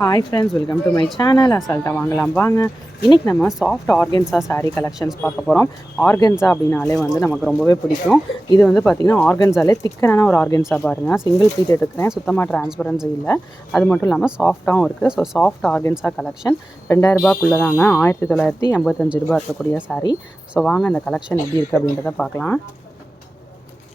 Hi friends welcome to my channel அசால்ட்டாக வாங்கலாம் வாங்க. இன்றைக்கி நம்ம சாஃப்ட் ஆர்கன்ஸா சாரீ கலெக்ஷன்ஸ் பார்க்க போகிறோம் ஆர்கன்ஸா அப்படின்னாலே வந்து நமக்கு ரொம்பவே பிடிக்கும். இது வந்து பார்த்திங்கன்னா ஆர்கன்ஸாலே திக்கனான ஒரு ஆர்கன்ஸா பாருங்கள் சிங்கிள் பீட் எடுக்கிறேன். சுத்தமாக டிரான்ஸ்பரன்சி இல்லை. அது மட்டும் இல்லாமல் சாஃப்ட்டாகவும் இருக்குது ஸோ சாஃப்ட் ஆர்கன்ஸா கலெக்ஷன் ரெண்டாயிரரூபாக்குள்ளே தாங்க ஆயிரத்தி தொள்ளாயிரத்தி எண்பத்தஞ்சு ரூபா இருக்கக்கூடிய சாரீ ஸோ வாங்க இந்த கலெக்ஷன் எப்படி இருக்குது அப்படின்றத பார்க்கலாம்.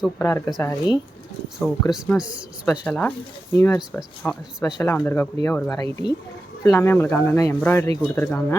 சூப்பராக இருக்குது saree. ஸோ கிறிஸ்மஸ் ஸ்பெஷலாக நியூ இயர் ஸ்பெஷலாக வந்திருக்கக்கூடிய ஒரு வெரைட்டி ஃபுல்லாமே உங்களுக்கு அங்கங்கே எம்ப்ராய்டரி கொடுத்துருக்காங்க.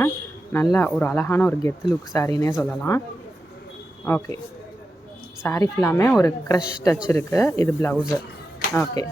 நல்ல ஒரு அழகான ஒரு கெத்து லுக் சாரின்னே சொல்லலாம். ஓகே saree ஃபுல்லாமே ஒரு க்ரஷ் டச் இருக்குது இது ப்ளவுஸு ஓகே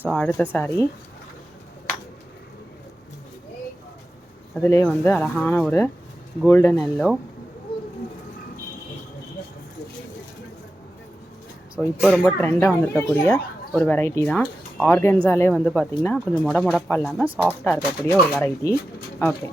ஸோ அடுத்த saree. அதிலே வந்து அழகான ஒரு கோல்டன் எல்லோ ஸோ இப்போ ரொம்ப ட்ரெண்டாக வந்திருக்கக்கூடிய ஒரு வெரைட்டி தான். ஆர்கன்ஸாலே வந்து பார்த்திங்கன்னா கொஞ்சம் முட முடப்பாக இல்லாமல் சாஃப்டாக இருக்கக்கூடிய ஒரு வெரைட்டி ஓகே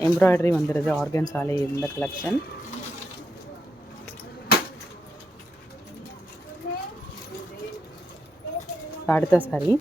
எம்ப்ராய்டரி வந்துடுது ஆர்கன்ஸாலே இந்த கலெக்ஷன் அடுத்த சாரி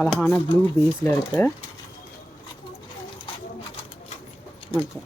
அழகான ப்ளூ பேஸில் இருக்குது ஓகே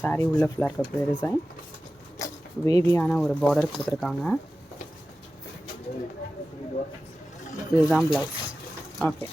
saree உள்ள ஃபுல்லாக இருக்கக்கூடிய டிசைன் வேவியான ஒரு பார்டர் கொடுத்துருக்காங்க. இதுதான் ப்ளவுஸ் ஓகே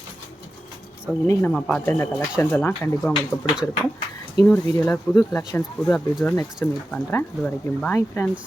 ஸோ இன்றைக்கி நம்ம பார்த்த இந்த கலெக்ஷன்ஸ் எல்லாம் கண்டிப்பாக உங்களுக்கு பிடிச்சிருக்கும். இன்னொரு வீடியோவில் புது கலெக்ஷன்ஸ் புது அப்டேட்ஸோடு நெக்ஸ்ட்டு மீட் பண்ணுறேன் அது வரைக்கும் பாய் ஃப்ரெண்ட்ஸ்